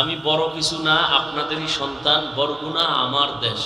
আমি বড় কিছু না, আপনাদেরই সন্তান বরগুনা আমার দেশ।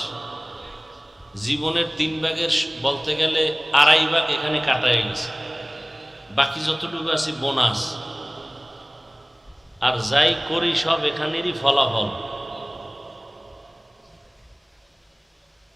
জীবনের তিন ভাগের বলতে গেলে আড়াই ভাগ এখানে কাটায় গেছে। বাকি যতটুকু আছে বোনাস। আর যাই করি সব এখানেরই ফলাফল।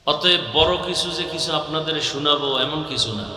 অতএব বড় কিছু যে কিছু আপনাদের শোনাবো এমন কিছু না।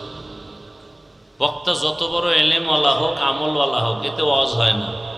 বক্তা যত বড় এলেমওয়ালা হোক, আমলওয়ালা হোক, এতে ওয়াজ হয় না।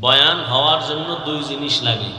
বয়ান হওয়ার জন্য দুই জিনিস লাগে।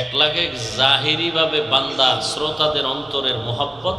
এক লাগে জাহেরিভাবে বান্দা শ্রোতাদের অন্তরের মোহাব্বত,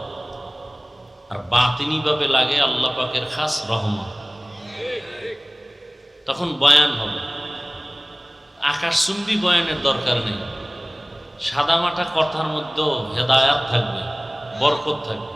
আর বাতিনিভাবে লাগে আল্লাহ পাকের খাস রহমত। তখন বয়ান হবে। আকাশচুম্বী বয়ানের দরকার নেই। সাদামাটা কথার মধ্যেও হেদায়াত থাকবে, বরকত থাকবে।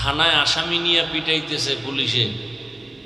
থানায় আসামি নিয়ে পিটাইতেছে পুলিশে,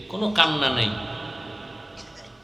কোনো কান্না নেই।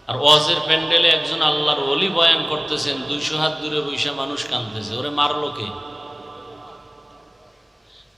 আর ওয়াজের প্যান্ডেলে একজন আল্লাহর অলি বয়ান করতেছেন, দুইশো হাত দূরে বৈশা মানুষ কাঁদতেছে, ওরে মারলো কে?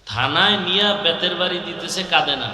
থানায় নিয়া বেতের বাড়ি দিতেছে, কাঁদে না।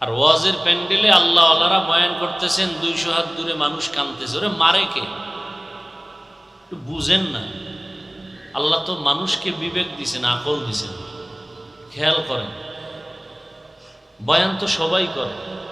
আর ওয়াজের প্যান্ডেলে আল্লাহ আল্লাহরা বয়ান করতেছেন, দুইশো হাত দূরে মানুষ কাঁদতেছে, ওরে মারে কে? বুঝেন না। আল্লাহ তো মানুষকে বিবেক দিছেন, আকল দিছেন। খেয়াল করেন। বয়ান তো সবাই করে।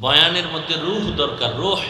বয়ানের মধ্যে রুহ দরকার, রুহ।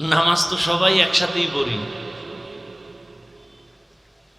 নামাজ তো সবাই একসাথেই পড়ি।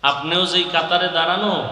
আপনিও যেই কাতারে দাঁড়ানো,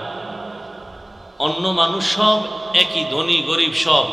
অন্য মানুষ সব একই, ধনী, গরিব সব।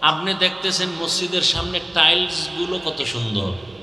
আপনি দেখতেছেন মসজিদের সামনে টাইলসগুলো কত সুন্দর।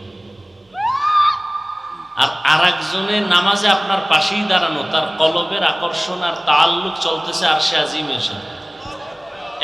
আর আর একজনের নামাজে আপনার পাশেই দাঁড়ানো, তার কলবের আকর্ষণ আর তাল্লুক চলতেছে আর সে আজিমের সাথে।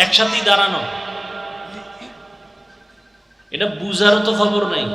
একসাথেই দাঁড়ানো। এটা বুঝারও তো খবর নাই।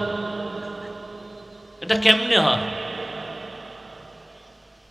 এটা কেমনে হয়?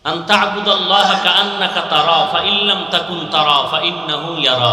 আন তা'বুদাল্লাহ কাআন্নাকা তারা ফাইন লাম তাকুন তারা ফাইন্নাহু ইয়ারা।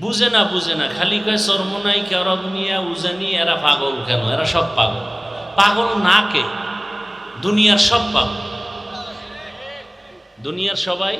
বুঝে না বুঝে না। খালি কয় সরমনাই কেরবনিয়া উজানি এরা পাগল কেন? এরা সব পাগল। পাগল না কে? দুনিয়ার সব পাগল। দুনিয়ার সবাই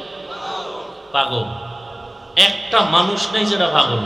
পাগল। একটা মানুষ নেই যেটা পাগল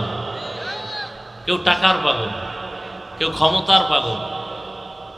কেউ টাকার পাগল, কেউ ক্ষমতার পাগল,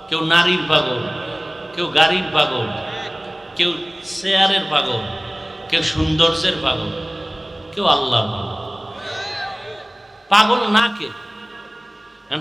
কেউ নারীর পাগল, কেউ গাড়ির পাগল, কেউ চেয়ারের পাগল, কেউ সৌন্দর্যের পাগল, কেউ আল্লাহর পাগল না কে?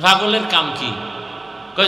পাগলের কাম কি?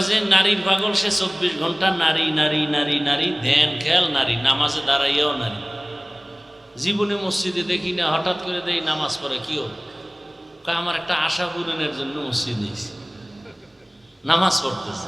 যে নারীর পাগল, সে চব্বিশ ঘণ্টা নারী নারী নারী নারী, ধ্যান, খেয়াল, নারী, নামাজে দাঁড়াইয়াও নারী। জীবনে মসজিদে দেখি না, হঠাৎ করে দেই নামাজ পড়ে, কি হোক আমার একটা আশা পূরণের জন্য মসজিদ এসেছি নামাজ পড়তেছে।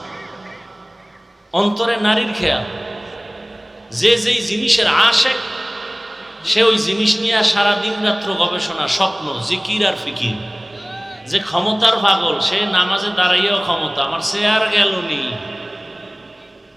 অন্তরে নারীর খেয়াল। যে যেই জিনিসের আশেক, সে ওই জিনিস নিয়ে সারা দিন রাত্র গবেষণা, স্বপ্ন, জিকির আর ফিকির। যে ক্ষমতার পাগল, সে নামাজে দাঁড়াইয়াও ক্ষমতা, আমার আর গেল নি।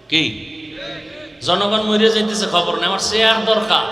কি? জনগণ মরে যাইতেছে, খবর নেই, আমার আর দরকার।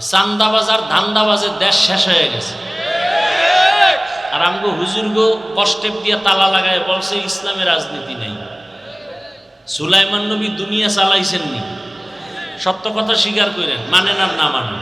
চান্দাবাজ আর ধান্দাবাজের দেশ শেষ হয়ে গেছে। আর আমগো হুজুরগো কষ্টেপ দিয়ে তালা লাগায় বলছে ইসলামের রাজনীতি নেই। সুলাইমান নবী দুনিয়া চালাইছেন নি। সত্য কথা স্বীকার করেন মানেন আর না মানেন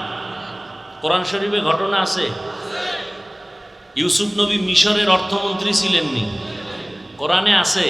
কোরআন শরীফে ঘটনা আছে ইউসুফ নবী মিশরের অর্থমন্ত্রী ছিলেন নি কোরআনে আছে,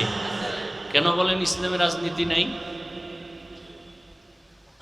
কেন বলেন ইসলামের রাজনীতি নাই?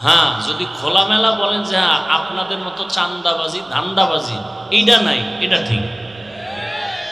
হ্যাঁ যদি খোলামেলা বলেন যে হ্যাঁ আপনাদের মতো চান্দাবাজি, ধান্দাবাজি, এইটা নাই, এটা ঠিক।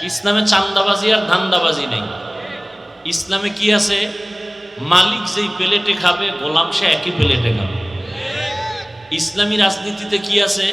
ইসলামে চান্দাবাজি আর ধান্দাবাজি নেই। ইসলামে কি আছে? মালিক যেই প্লেটে খাবে, গোলাম সে একই প্লেটে খাবে। ইসলামী রাজনীতিতে কি আছে?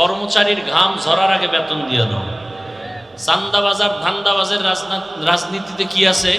কর্মচারীর ঘাম ঝরার আগে বেতন দিয়ে দাও। চান্দাবাজার, ধান্দাবাজের রাজনা- রাজনীতিতে কি আছে?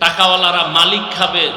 টাকাওয়ালারা মালিক খাবে,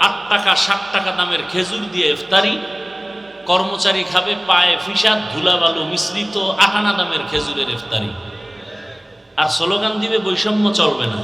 আট টাকা, ষাট টাকা দামের খেজুর দিয়ে ইফতারি, কর্মচারী খাবে, পায়ে ফিসাদ, ধুলাবালু মিশ্রিত আটানা দামের খেজুরের ইফতারি। আর স্লোগান দিবে, বৈষম্য চলবে না।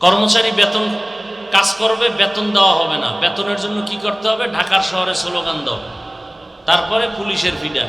কর্মচারী বেতন কাজ করবে, বেতন দেওয়া হবে না। বেতনের জন্য কি করতে হবে? ঢাকার শহরে স্লোগান দাও। তারপরে পুলিশের ফিডা,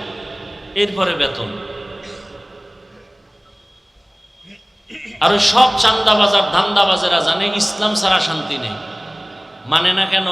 এরপরে বেতন। আর ওই সব চান্দাবাজার ধান্দাবাজেরা জানে ইসলাম ছাড়া শান্তি নেই। মানে না কেন?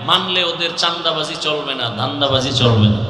মানলে ওদের চান্দাবাজি চলবে না, ধান্দাবাজি চলবে না।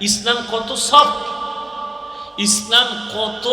ইসলাম কত সফট, ইসলাম কত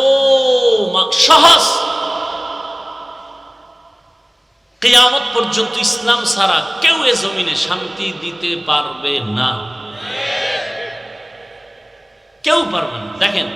সহজ। কেয়ামত পর্যন্ত ইসলাম ছাড়া কেউ এ জমিনে শান্তি দিতে পারবে না। কেউ পারবে না। দেখেন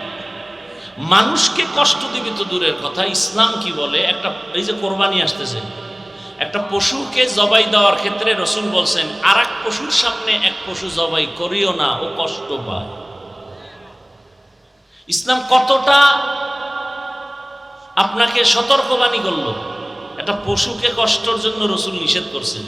মানুষকে কষ্ট দিবে তো দূরের কথা। ইসলাম কি বলে? একটা, এই যে কোরবানি আসতেছে, একটা পশুকে জবাই দেওয়ার ক্ষেত্রে রসুল বলছেন আর এক পশুর সামনে এক পশু জবাই করিও না, ও কষ্ট পায়। ইসলাম কতটা আপনাকে সতর্কবাণী করল? একটা পশুকে কষ্টর জন্য রসুল নিষেধ করছেন।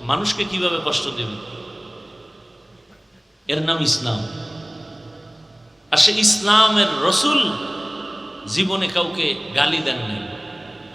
মানুষকে কীভাবে কষ্ট দেবে? এর নাম ইসলাম। আর সে ইসলামের রসুল জীবনে কাউকে গালি দেন নাই।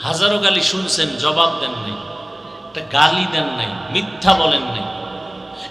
হাজারো গালি শুনছেন, জবাব দেন নাই। একটা গালি দেন নাই, মিথ্যা বলেন নাই।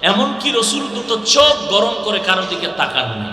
এমনকি রসুল দুটো চোখ গরম করে কারও দিকে তাকান নাই।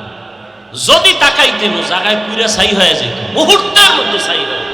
যদি তাকাইতেন জায়গায় পুরা ছাই হয়ে যেত, মুহূর্তের মধ্যে ছাই হয়ে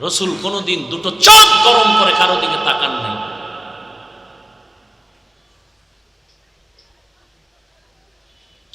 রসুল কোনোদিন দুটো চোখ গরম করে কারও দিকে তাকান নাই।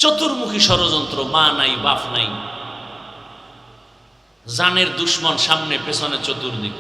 চতুর্মুখী ষড়যন্ত্র, মা নাই, বাপ নাই। জানের দুশ্মন সামনে, পেছনে, চতুর্দিক।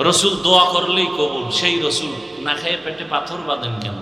রসুল দোয়া করলেই কবুল, সেই রসুল না খেয়ে পেটে পাথর বাঁধেন কেন?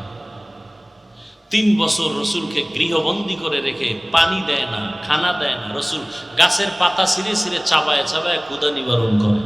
তিন বছর রসুলকে গৃহবন্দী করে রেখে পানি দেয় না, খানা দেয় না। রসুল গাছের পাতা ছিঁড়ে ছিঁড়ে, চাবায় চাবায় ক্ষুদা নিবারণ করে।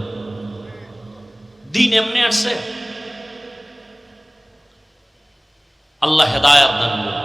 দিন এমনি আসছে। আল্লাহ হেদায়াত দান করুন।